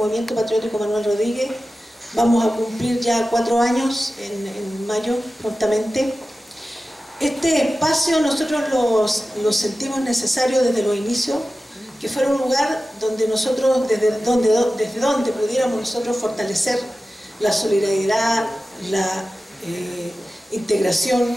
Movimiento Patriótico Manuel Rodríguez. Vamos a cumplir ya cuatro años en, mayo, prontamente. Este espacio nosotros lo sentimos necesario desde los inicios, que fuera un lugar donde nosotros, desde donde, desde donde pudiéramos nosotros fortalecer la solidaridad, la eh, integración,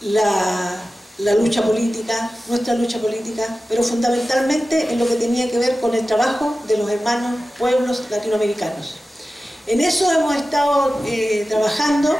la, la lucha política, nuestra lucha política, pero fundamentalmente en lo que tenía que ver con el trabajo de los hermanos pueblos latinoamericanos. En eso hemos estado eh, trabajando,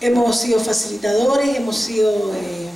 hemos sido facilitadores, hemos sido eh,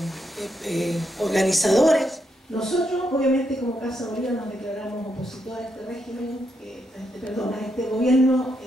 eh, organizadores. Nosotros, obviamente, como Casa Bolívar nos declaramos opositores a este régimen, este, perdón, a este gobierno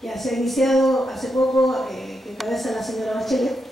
que se ha iniciado hace poco, que encabeza la señora Bachelet,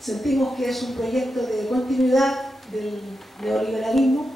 sentimos que es un proyecto de continuidad del neoliberalismo,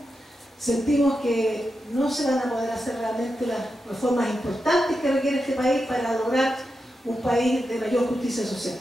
sentimos que no se van a poder hacer realmente las reformas importantes que requiere este país para lograr un país de mayor justicia social.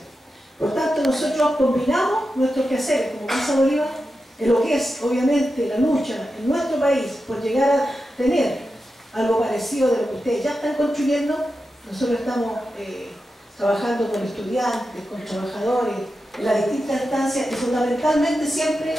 Por tanto, nosotros combinamos nuestros quehaceres como Casa Bolívar en lo que es, obviamente, la lucha en nuestro país por llegar a tener algo parecido de lo que ustedes ya están construyendo. Nosotros estamos eh, trabajando con estudiantes, con trabajadores, en las distintas instancias y fundamentalmente siempre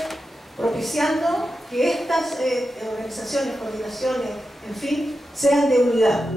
propiciando que estas eh, organizaciones, coordinaciones, en fin, sean de unidad.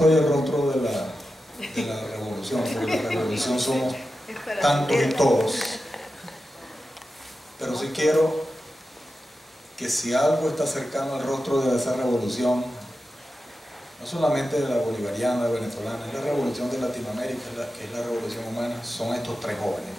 Soy el rostro de la, revolución, porque la revolución somos tantos y todos. Pero sí quiero que si algo está cercano al rostro de esa revolución, no solamente de la bolivariana, venezolana, es la revolución de Latinoamérica, que es la revolución humana, son estos tres jóvenes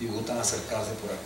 y gustan acercarse por aquí.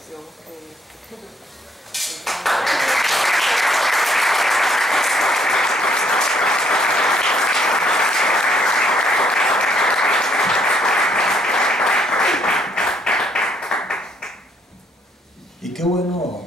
Qué bueno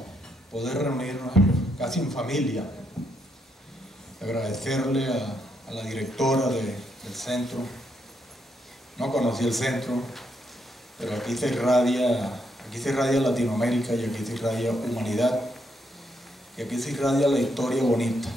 poder reunirnos casi en familia, agradecerle a, la directora del centro, no conocí el centro, pero aquí se irradia, aquí se irradia Latinoamérica y aquí se irradia humanidad, y aquí se irradia la historia bonita,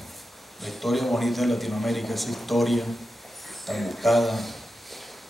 la historia bonita de Latinoamérica, esa historia tan buscada,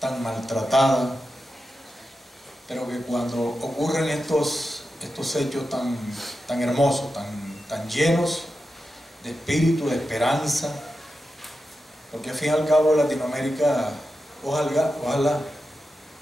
tan maltratada, pero que cuando ocurren estos estos hechos tan, tan hermosos, tan, tan llenos de espíritu, de esperanza, porque al fin y al cabo Latinoamérica, ojalá, ojalá,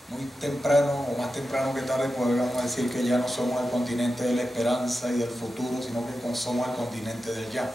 muy temprano o más temprano que tarde podamos decir que ya no somos el continente de la esperanza y del futuro, sino que somos el continente del ya.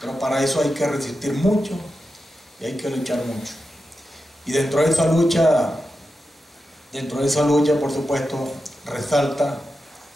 Pero para eso hay que resistir mucho y hay que luchar mucho. Y dentro de esa lucha, dentro de esa lucha, por supuesto, resalta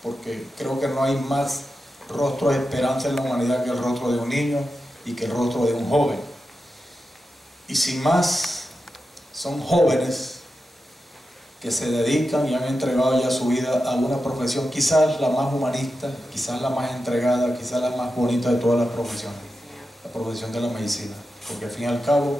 porque creo que no hay más rostro de esperanza en la humanidad que el rostro de un niño y que el rostro de un joven. Y sin más, son jóvenes que se dedican y han entregado ya su vida a una profesión quizás la más humanista, quizás la más entregada, quizás la más bonita de todas las profesiones, la profesión de la medicina. Porque al fin y al cabo,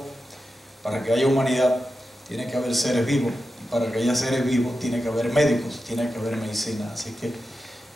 para que haya humanidad, tiene que haber seres vivos, para que haya seres vivos, tiene que haber médicos, tiene que haber medicina. Así que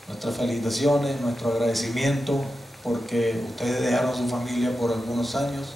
nuestras felicitaciones, nuestro agradecimiento porque ustedes dejaron su familia por algunos años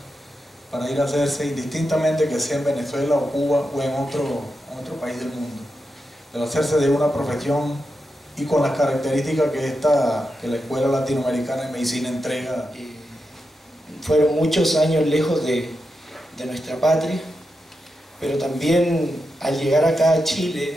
para ir a hacerse indistintamente que sea en Venezuela o Cuba o en otro, otro país del mundo. el hacerse de una profesión y con las características que, esta, que la Escuela Latinoamericana de Medicina entrega. Eh, fueron muchos años lejos de, de, nuestra patria, pero también al llegar acá a Chile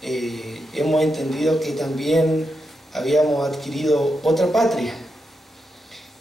eh, hemos entendido que también habíamos adquirido otra patria.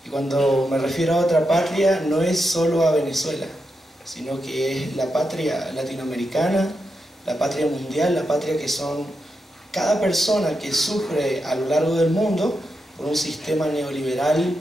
Y cuando me refiero a otra patria no es solo a Venezuela, sino que es la patria latinoamericana, la patria mundial, la patria que son cada persona que sufre a lo largo del mundo por un sistema neoliberal eh,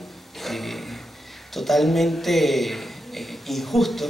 totalmente eh, injusto,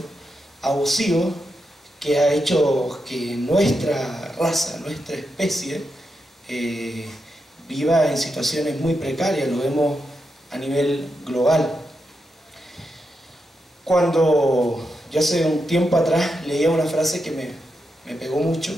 abusivo, que ha hecho que nuestra raza, nuestra especie, eh, viva en situaciones muy precarias, lo vemos a nivel global. Cuando yo hace un tiempo atrás leía una frase que me, me pegó mucho,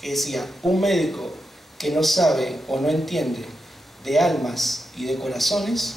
que decía, un médico que no sabe o no entiende de almas y de corazones,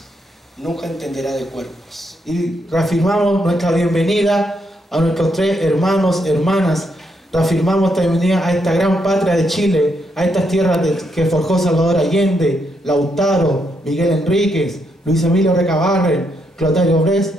nunca entenderá de cuerpos. Y reafirmamos nuestra bienvenida a nuestros tres hermanos, hermanas, reafirmamos bienvenida a esta gran patria de Chile, a estas tierras que forjó Salvador Allende, Lautaro, Miguel Enríquez, Luis Emilio Recabarre, Clotario Bres,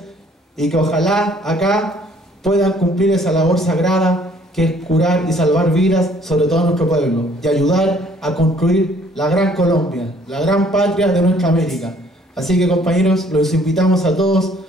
y que ojalá acá puedan cumplir esa labor sagrada que es curar y salvar vidas, sobre todo a nuestro pueblo, y ayudar a construir la gran Colombia, la gran patria de nuestra América. Así que compañeros, los invitamos a todos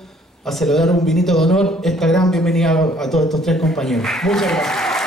a celebrar un vinito de honor, esta gran bienvenida a todos estos tres compañeros. Muchas gracias.